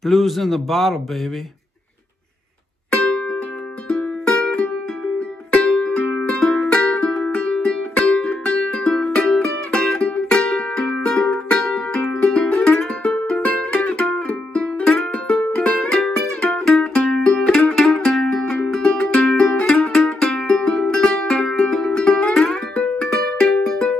Blues in the bottle, baby.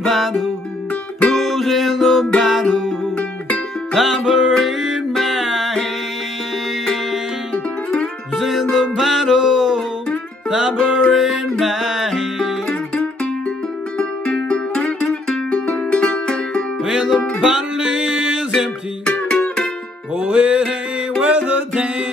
The blues in the tambourine in my hand. In the tambourine in my hand. When the bottle is empty, oh, it ain't worth a damn.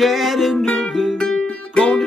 Chattanooga,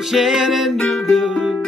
Chattanooga,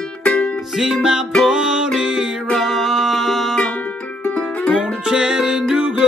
see my pony run. Going to Chattanooga,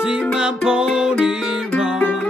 see my pony run.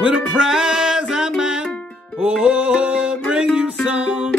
With a prize I might, oh, bring you some.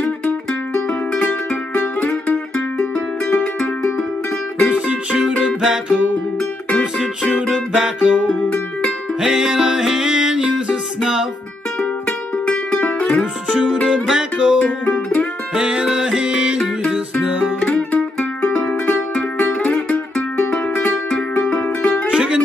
Lucy chew tobacco, Lucy chew tobacco,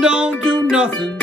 don't do nothing,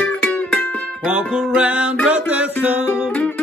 walk around but there's some.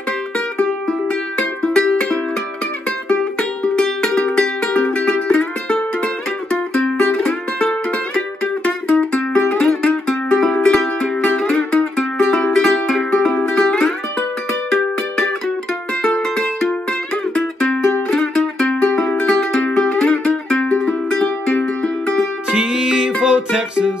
T for Texas,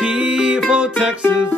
T for Texas,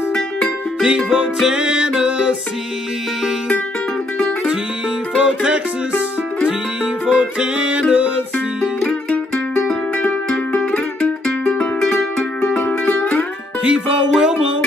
T for Tennessee. T for Texas, T for Tennessee. T for Wilma,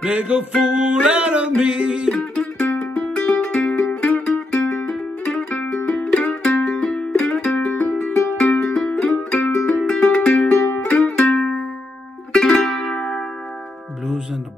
make a fool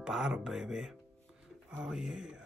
bottle, baby. Oh, yeah.